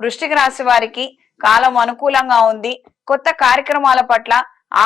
వృష్టిక రాశి వారికి కాలం అనుకూలంగా ఉంది. కొత్త కార్యక్రమాల పట్ల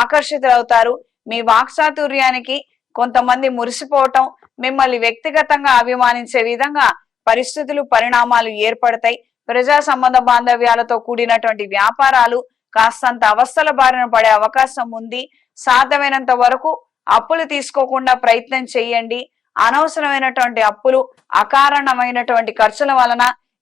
ఆకర్షితులవుతారు. మీ వాక్చాతుర్యానికి కొంతమంది మురిసిపోవటం మిమ్మల్ని వ్యక్తిగతంగా అభిమానించే విధంగా పరిస్థితులు పరిణామాలు ఏర్పడతాయి. ప్రజా సంబంధ బాంధవ్యాలతో కూడినటువంటి వ్యాపారాలు కాస్తంత అవస్థల బారిన పడే అవకాశం ఉంది. సాధ్యమైనంత వరకు అప్పులు తీసుకోకుండా ప్రయత్నం చేయండి. అనవసరమైనటువంటి అప్పులు అకారణమైనటువంటి ఖర్చుల వలన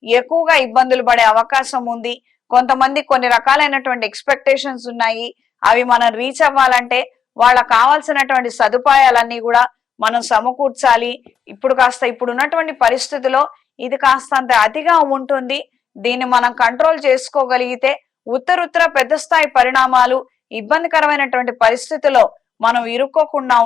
ఎక్కువగా ఇబ్బందులు పడే అవకాశం ఉంది. కొంతమంది కొన్ని రకాలైనటువంటి ఎక్స్పెక్టేషన్స్ ఉన్నాయి. అవి మనం రీచ్ అవ్వాలంటే వాళ్ళ కావాల్సినటువంటి సదుపాయాలన్నీ కూడా మనం సమకూర్చాలి. ఇప్పుడు కాస్త ఇప్పుడు ఉన్నటువంటి పరిస్థితిలో ఇది కాస్తంత అతిగా ఉంటుంది. దీన్ని మనం కంట్రోల్ చేసుకోగలిగితే ఉత్తరుత్తర పెద్ద స్థాయి పరిణామాలు ఇబ్బందికరమైనటువంటి పరిస్థితిలో మనం ఇరుక్కోకుండా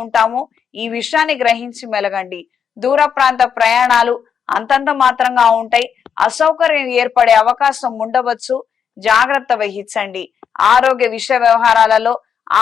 ఉంటాము. ఈ విషయాన్ని గ్రహించి మెలగండి. దూర ప్రాంత ప్రయాణాలు అంతంత మాత్రంగా ఉంటాయి. అసౌకర్యం ఏర్పడే అవకాశం ఉండవచ్చు. జాగ్రత్త వహించండి. ఆరోగ్య విషయ వ్యవహారాలలో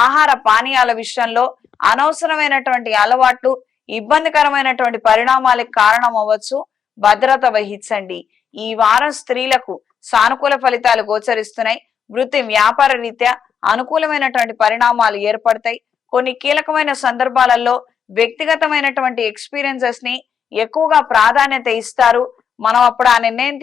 ఆహార పానీయాల విషయంలో అనవసరమైనటువంటి అలవాట్లు ఇబ్బందికరమైనటువంటి పరిణామాలకు కారణం అవ్వచ్చు భద్రత వహించండి. ఈ వారం స్త్రీలకు సానుకూల ఫలితాలు గోచరిస్తున్నాయి. వృత్తి వ్యాపార రీత్యా అనుకూలమైనటువంటి పరిణామాలు ఏర్పడతాయి. కొన్ని కీలకమైన సందర్భాలలో వ్యక్తిగతమైనటువంటి ఎక్స్పీరియన్సెస్ని ఎక్కువగా ప్రాధాన్యత ఇస్తారు. మనం అప్పుడు ఆ నిర్ణయం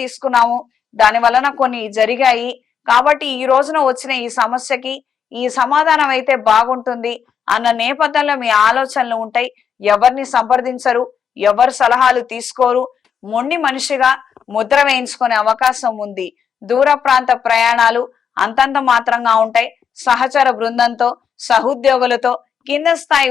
తీసుకున్నాము. దాని వలన కొన్ని జరిగాయి. కాబట్టి ఈ రోజున వచ్చిన ఈ సమస్యకి ఈ సమాధానం అయితే బాగుంటుంది అన్న నేపథ్యంలో మీ ఆలోచనలు ఉంటాయి. ఎవరిని సంప్రదించరు ఎవరు సలహాలు తీసుకోరు మొండి మనిషిగా ముద్ర వేయించుకునే అవకాశం ఉంది. దూర ప్రాంత ప్రయాణాలు అంతంత మాత్రంగా ఉంటాయి. సహచర బృందంతో సహోద్యోగులతో కింద స్థాయి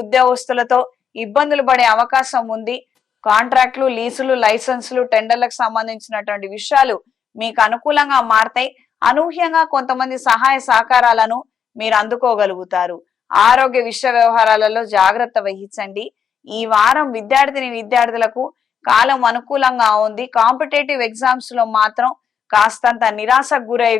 ఉద్యోగస్తులతో ఇబ్బందులు పడే అవకాశం ఉంది. కాంట్రాక్ట్లు లీసులు లైసెన్సులు టెండర్లకు సంబంధించినటువంటి విషయాలు మీకు అనుకూలంగా మారతాయి. అనూహ్యంగా కొంతమంది సహాయ సహకారాలను మీరు అందుకోగలుగుతారు. ఆరోగ్య విషయ వ్యవహారాలలో జాగ్రత్త వహించండి. ఈ వారం విద్యార్థిని విద్యార్థులకు కాలం అనుకూలంగా ఉంది. కాంపిటేటివ్ ఎగ్జామ్స్లో మాత్రం కాస్తంత నిరాశకు గురయ్యే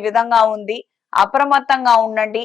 విధంగా ఉంది. అప్రమత్తంగా ఉండండి.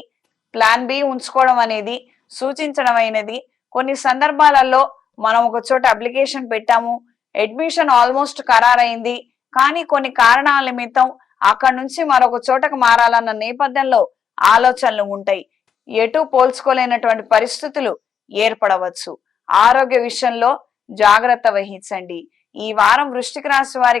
ప్లాన్ బి ఉంచుకోవడం అనేది సూచించడమైనది కొన్ని సందర్భాలలో మనం ఒక చోట అప్లికేషన్ పెట్టాము అడ్మిషన్ ఆల్మోస్ట్ ఖరారైంది. కానీ కొన్ని కారణాల నిమిత్తం అక్కడ నుంచి మరొక చోటకు మారాలన్న నేపథ్యంలో ఆలోచనలు ఉంటాయి. ఎటు పోల్చుకోలేనటువంటి పరిస్థితులు ఏర్పడవచ్చు. ఆరోగ్య విషయంలో జాగ్రత్త వహించండి. ఈ వారం వృష్టికి రాశి వారి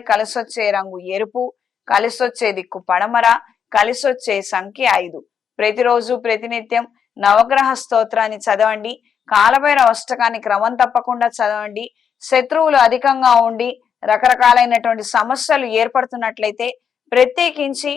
కలిసొచ్చే రంగు ఎరుపు కలిసొచ్చే దిక్కు పడమర కలిసొచ్చే సంఖ్య ఐదు. ప్రతిరోజు ప్రతినిత్యం నవగ్రహ స్తోత్రాన్ని చదవండి. కాలభైరవ అష్టకాన్ని క్రమం తప్పకుండా చదవండి. శత్రువులు అధికంగా ఉండి రకరకాలైనటువంటి సమస్యలు ఏర్పడుతున్నట్లయితే ప్రత్యేకించి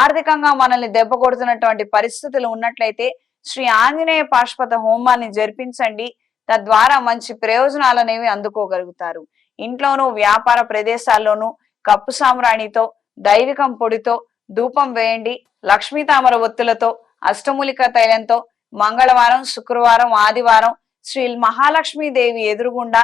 ఆర్థికంగా మనల్ని దెబ్బ కొడుతున్నటువంటి పరిస్థితులు ఉన్నట్లయితే శ్రీ ఆంజనేయ పాశ్వత హోమాన్ని జరిపించండి. తద్వారా మంచి ప్రయోజనాలు అనేవి అందుకోగలుగుతారు. ఇంట్లోనూ వ్యాపార ప్రదేశాల్లోనూ కప్పు సామ్రాణితో దైవికం పొడితో ధూపం వేయండి. లక్ష్మీ తామర ఒత్తులతో అష్టమూలిక తైలంతో మంగళవారం శుక్రవారం ఆదివారం శ్రీ మహాలక్ష్మీ దేవి ఎదురుగుండా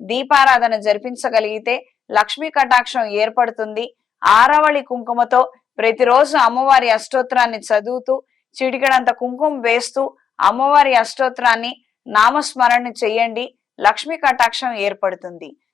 దీపారాధన జరిపించగలిగితే లక్ష్మీ కటాక్షం ఏర్పడుతుంది. ఆరవళి కుంకుమతో ప్రతిరోజు అమ్మవారి అష్టోత్తరాన్ని చదువుతూ చిటికెడంత కుంకుమ వేస్తూ అమ్మవారి అష్టోత్తరాన్ని నామస్మరణ చెయ్యండి లక్ష్మీ కటాక్షం ఏర్పడుతుంది.